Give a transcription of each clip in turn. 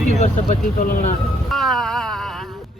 யூடியூபர்ஸை பற்றி சொல்லுங்கண்ணா.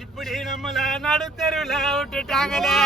இப்படி நம்மள நடுத்தருவுல விட்டுட்டாங்களே.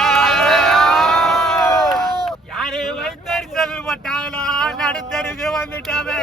யாரு வைத்தறிச்சல் பட்டாங்களோ நடுத்தருக்கு வந்துட்டாவே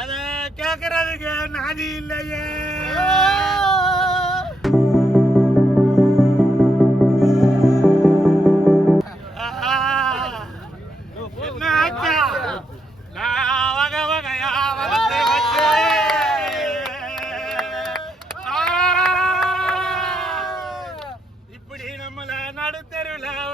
அத கேக்குறதுக்கு நாதி இல்லையே.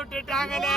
விட்டுட்டாங்களே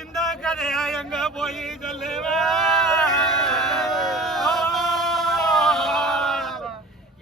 இந்த கதையை எங்க போய் சொல்லுவேன்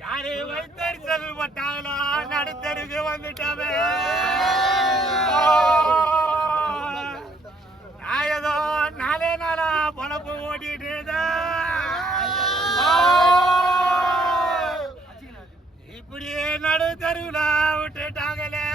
யாரு வைத்தறிச்சல் பட்டாங்களா நடுத்தருக்கு வந்துட்டாவே தெருவில் விட்டுட்டாங்களே.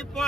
இப்போ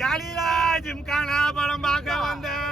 ஜாலிலா ஜிம்கானா படம் பார்க்க வந்தேன்.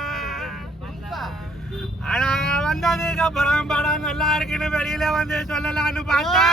ஆனா வந்ததுக்கு அப்புறம் படம் நல்லா இருக்குன்னு வெளியில வந்து சொல்லலாம்னு பார்த்தா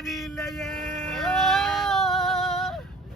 நாதி இல்லையே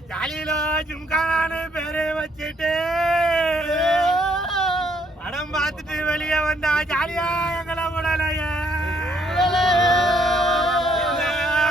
ஜாலியில ஜிம்கானான்னு பேரு வச்சுட்டு படம் பார்த்துட்டு வெளியே வந்தா ஜாலியா எங்களை விடலையே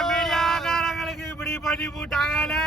மீடியாக்காரங்களுக்கு இப்படி பண்ணி போட்டாங்களே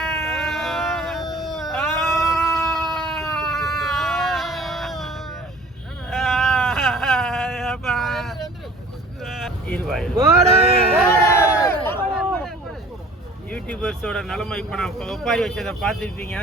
யூடியூபர்ஸோட நிலைமை இப்போ நான் ஒப்பாரி வச்சதை பார்த்துருப்பீங்க.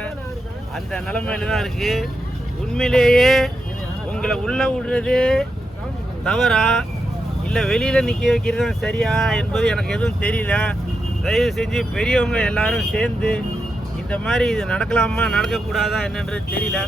அந்த நிலைமையில தான் இருக்கு. உண்மையிலேயே உங்களை உள்ள விடுறது தவறா? இல்லை வெளியில் நிற்க வைக்கிறது சரியா என்பது எனக்கு எதுவும் தெரியல. தயவு செஞ்சு பெரியவங்க எல்லாரும் சேர்ந்து இந்த மாதிரி இது நடக்கலாமா நடக்கக்கூடாதா என்னன்றது தெரியல.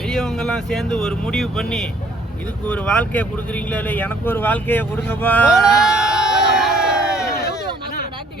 பெரியவங்கெல்லாம் சேர்ந்து ஒரு முடிவு பண்ணி இதுக்கு ஒரு வாழ்க்கையை கொடுக்குறீங்களா இல்லை எனக்கு ஒரு வாழ்க்கையை கொடுங்கப்பா.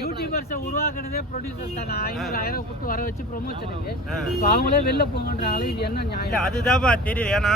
யூடியூபர்ஸை உருவாக்குனதே ப்ரொடியூசர் தானே. ஐநூறு ஆயிரம் கொடுத்து வர வச்சு ப்ரொமோஷனுக்கு. இப்போ அவங்களே வெளில போங்கன்றாங்களே இது என்ன நியாயம்? அதுதான்ப்பா தெரியும் ஏன்னா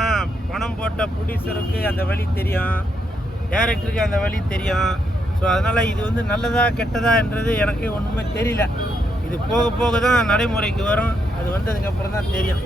பணம் போட்ட ப்ரொடியூசருக்கு அந்த வழி தெரியும். டேரக்டருக்கு அந்த வழி தெரியும். ஸோ அதனால் இது வந்து நல்லதா கெட்டதா என்றது எனக்கு ஒன்றுமே தெரியல. இது போக போக தான் நடைமுறைக்கு வரும். அது வந்ததுக்கப்புறம் தான் தெரியும்.